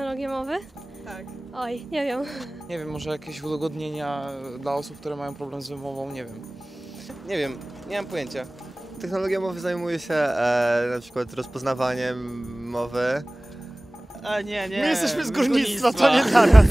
Technologie mowy? Tak. Oj, nie wiem. Nie wiem, może jakieś udogodnienia dla osób, które mają problem z wymową, nie wiem. Nie wiem, nie mam pojęcia. Technologia mowy zajmuje się e, na przykład rozpoznawaniem mowy. A nie, nie. My jesteśmy z górnictwa, to nie nas.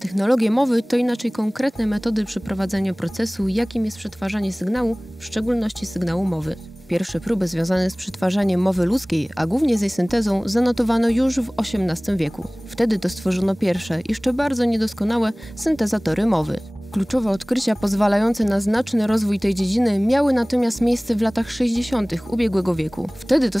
Technologie mowy to inaczej konkretne metody przeprowadzania procesu, jakim jest przetwarzanie sygnału, w szczególności sygnału mowy. Pierwsze próby związane z przetwarzaniem mowy ludzkiej, a głównie z jej syntezą, zanotowano już w XVIII wieku. Wtedy to stworzono pierwsze, jeszcze bardzo niedoskonałe, syntezatory mowy. Kluczowe odkrycia pozwalające na znaczny rozwój tej dziedziny miały natomiast miejsce w latach 60. ubiegłego wieku. Wtedy to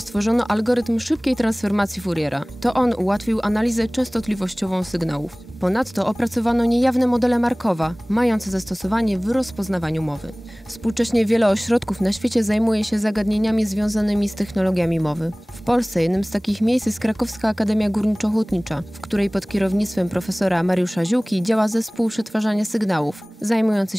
stworzono algorytm szybkiej transformacji Fouriera. To on ułatwił analizę częstotliwościową sygnałów. Ponadto opracowano niejawne modele Markowa, mające zastosowanie w rozpoznawaniu mowy. Współcześnie wiele ośrodków na świecie zajmuje się zagadnieniami związanymi z technologiami mowy. W Polsce jednym z takich miejsc jest Krakowska Akademia Górniczo-Hutnicza, w której pod kierownictwem profesora Mariusza Ziółki działa zespół przetwarzania sygnałów, zajmujący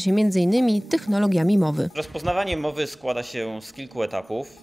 się m.in. technologiami mowy. Rozpoznawanie mowy składa się z kilku etapów.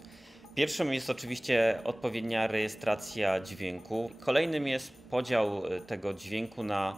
Pierwszym jest oczywiście odpowiednia rejestracja dźwięku. Kolejnym jest podział e, tego dźwięku na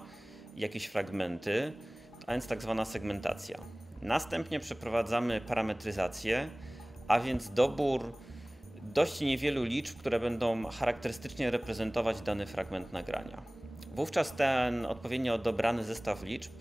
jakieś fragmenty, a więc tak zwana segmentacja. Następnie przeprowadzamy parametryzację, a więc dobór dość niewielu liczb, które będą charakterystycznie reprezentować dany fragment nagrania. Wówczas ten odpowiednio dobrany zestaw liczb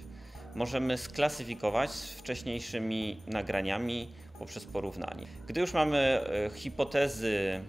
możemy sklasyfikować z wcześniejszymi nagraniami poprzez porównanie. Gdy już mamy e, hipotezy,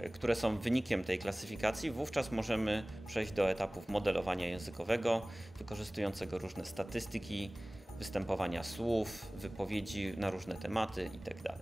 e, które są wynikiem tej klasyfikacji, wówczas możemy przejść do etapów modelowania językowego, wykorzystującego różne statystyki, występowania słów, wypowiedzi na różne tematy itd.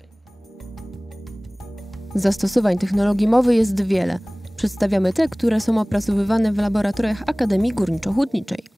Zastosowań technologii mowy jest wiele. Przedstawiamy te, które są opracowywane w laboratoriach Akademii Górniczo-Hutniczej.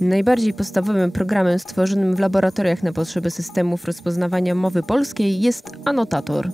Najbardziej podstawowym programem stworzonym w laboratoriach na potrzeby systemów rozpoznawania mowy polskiej jest anotator.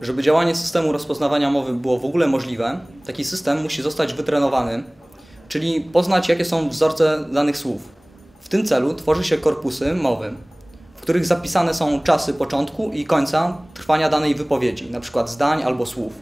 Żeby działanie systemu rozpoznawania mowy było w ogóle możliwe, taki system musi zostać wytrenowany, czyli poznać jakie są wzorce danych słów. W tym celu tworzy się korpusy mowy, w których zapisane są czasy początku i końca trwania danej wypowiedzi, np. zdań albo słów.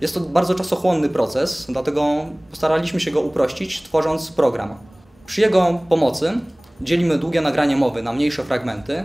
Jest to bardzo czasochłonny proces, dlatego postaraliśmy się go uprościć, tworząc program. Przy jego pomocy dzielimy długie nagranie mowy na mniejsze fragmenty,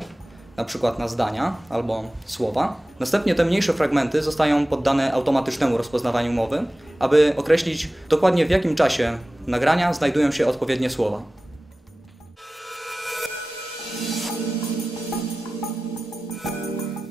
na przykład na zdania albo słowa. Następnie te mniejsze fragmenty zostają poddane automatycznemu rozpoznawaniu mowy, aby określić dokładnie w jakim czasie nagrania znajdują się odpowiednie słowa.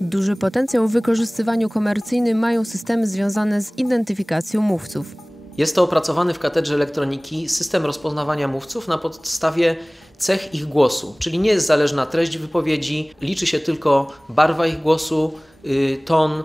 Duży potencjał w wykorzystywaniu komercyjnym mają systemy związane z identyfikacją mówców. Jest to opracowany w katedrze elektroniki system rozpoznawania mówców na podstawie cech ich głosu, czyli nie jest zależna treść wypowiedzi, liczy się tylko barwa ich głosu, y, ton,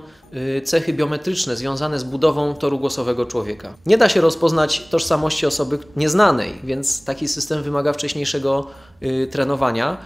cechy biometryczne związane z budową toru głosowego człowieka. Nie da się rozpoznać tożsamości osoby nieznanej, więc taki system wymaga wcześniejszego y, trenowania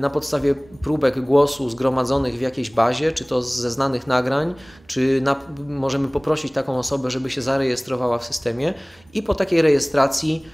na podstawie próbek głosu zgromadzonych w jakiejś bazie, czy to ze znanych nagrań, czy na, możemy poprosić taką osobę, żeby się zarejestrowała w systemie i po takiej rejestracji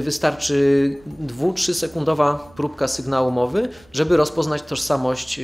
wystarczy 2-3 sekundowa próbka sygnału mowy, żeby rozpoznać tożsamość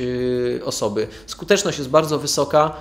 osoby. Skuteczność jest bardzo wysoka.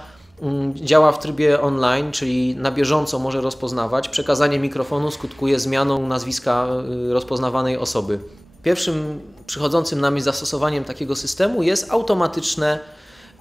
Mm, działa w trybie online, czyli na bieżąco może rozpoznawać. Przekazanie mikrofonu skutkuje zmianą nazwiska rozpoznawanej osoby. Pierwszym przychodzącym na myśl zastosowaniem takiego systemu jest automatyczne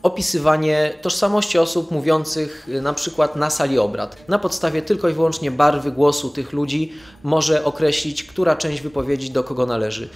opisywanie tożsamości osób mówiących na przykład na sali obrad. Na podstawie tylko i wyłącznie barwy głosu tych ludzi może określić, która część wypowiedzi do kogo należy.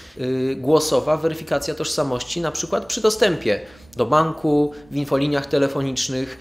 Głosowa weryfikacja tożsamości na przykład przy dostępie do banku, w infoliniach telefonicznych.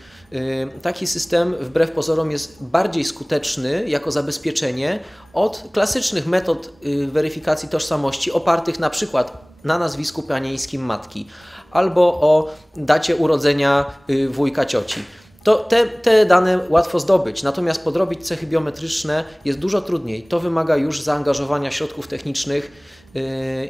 Taki system wbrew pozorom jest bardziej skuteczny jako zabezpieczenie od klasycznych metod weryfikacji tożsamości opartych na przykład na nazwisku panieńskim matki albo o dacie urodzenia wujka cioci. To te, te dane łatwo zdobyć, natomiast podrobić cechy biometryczne jest dużo trudniej. To wymaga już zaangażowania środków technicznych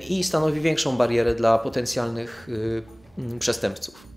i stanowi większą barierę dla potencjalnych przestępców.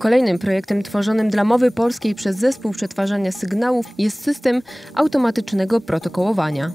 Kolejnym projektem tworzonym dla mowy polskiej przez zespół przetwarzania sygnałów jest system automatycznego protokołowania.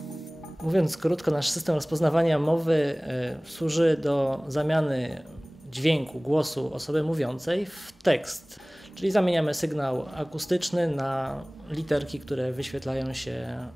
Mówiąc krótko, nasz system rozpoznawania mowy e, służy do zamiany dźwięku, głosu osoby mówiącej w tekst. Czyli zamieniamy sygnał akustyczny na literki, które wyświetlają się e,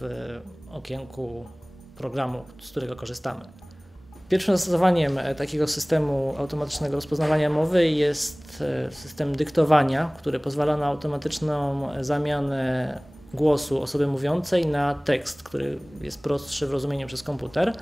w okienku programu, z którego korzystamy. Pierwszym zastosowaniem e, takiego systemu automatycznego rozpoznawania mowy jest e, system dyktowania, który pozwala na automatyczną zamianę głosu osoby mówiącej na tekst, który jest prostszy w rozumieniu przez komputer.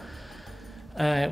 E,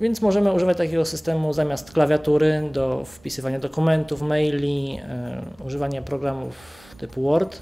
Więc możemy używać takiego systemu zamiast klawiatury do wpisywania dokumentów, maili, e, używania programów typu Word.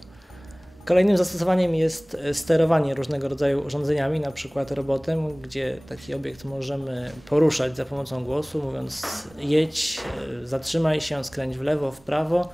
Kolejnym zastosowaniem jest e, sterowanie różnego rodzaju urządzeniami, na przykład robotem, gdzie taki obiekt możemy poruszać za pomocą głosu, mówiąc jedź, e, zatrzymaj się, skręć w lewo, w prawo.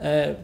E,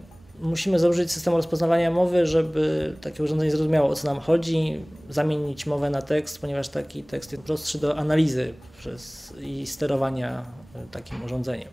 Musimy założyć system rozpoznawania mowy, żeby takie urządzenie zrozumiało o co nam chodzi, zamienić mowę na tekst, ponieważ taki tekst jest prostszy do analizy przez, i sterowania takim urządzeniem.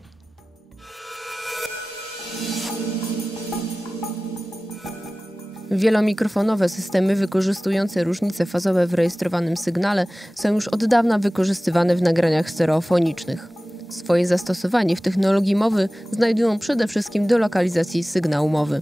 Wielomikrofonowe systemy wykorzystujące różnice fazowe w rejestrowanym sygnale są już od dawna wykorzystywane w nagraniach stereofonicznych. Swoje zastosowanie w technologii mowy znajdują przede wszystkim do lokalizacji sygnału mowy.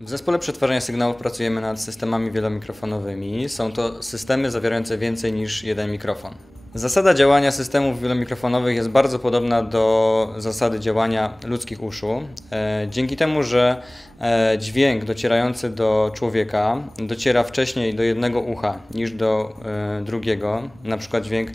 W zespole przetwarzania sygnałów pracujemy nad systemami wielomikrofonowymi. Są to systemy zawierające więcej niż jeden mikrofon. Zasada działania systemów wielomikrofonowych jest bardzo podobna do zasady działania ludzkich uszu. E, Dzięki temu, że e, dźwięk docierający do człowieka dociera wcześniej do jednego ucha niż do e, drugiego, na przykład dźwięk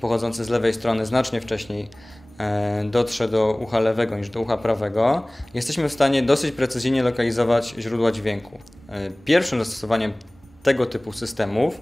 pochodzący z lewej strony znacznie wcześniej dotrze do ucha lewego niż do ucha prawego, jesteśmy w stanie dosyć precyzyjnie lokalizować źródła dźwięku. Pierwszym zastosowaniem tego typu systemów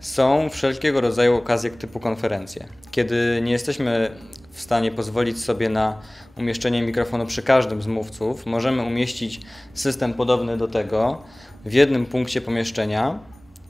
są wszelkiego rodzaju okazje typu konferencje. Kiedy nie jesteśmy w stanie pozwolić sobie na umieszczenie mikrofonu przy każdym z mówców, możemy umieścić system podobny do tego w jednym punkcie pomieszczenia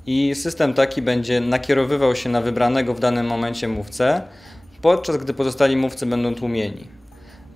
i system taki będzie nakierowywał się na wybranego w danym momencie mówcę, podczas gdy pozostali mówcy będą tłumieni.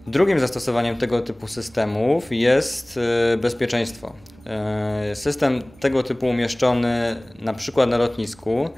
Drugim zastosowaniem tego typu systemów jest e, bezpieczeństwo. E, System tego typu umieszczony na przykład na lotnisku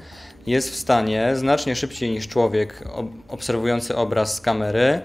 jest w stanie znacznie szybciej niż człowiek ob- obserwujący obraz z kamery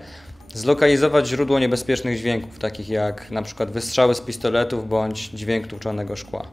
zlokalizować źródło niebezpiecznych dźwięków, takich jak na przykład wystrzały z pistoletów bądź dźwięk tłuczonego szkła.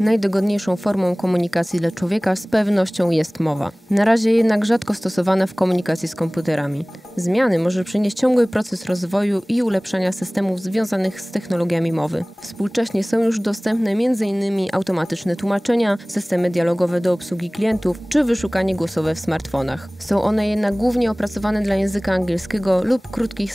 Najdogodniejszą formą komunikacji dla człowieka z pewnością jest mowa. Na razie jednak rzadko stosowana w komunikacji z komputerami. Zmiany może przynieść ciągły proces rozwoju i ulepszania systemów związanych z technologiami mowy. Współcześnie są już dostępne m.in. automatyczne tłumaczenia, systemy dialogowe do obsługi klientów czy wyszukanie głosowe w smartfonach. Są one jednak głównie opracowane dla języka angielskiego lub krótkich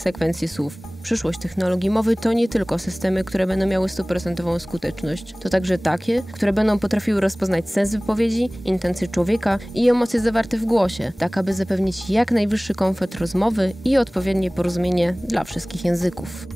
sekwencji słów. Przyszłość technologii mowy to nie tylko systemy, które będą miały stuprocentową skuteczność. To także takie, które będą potrafiły rozpoznać sens wypowiedzi, intencje człowieka i emocje zawarte w głosie, tak aby zapewnić jak najwyższy komfort rozmowy i odpowiednie porozumienie dla wszystkich języków.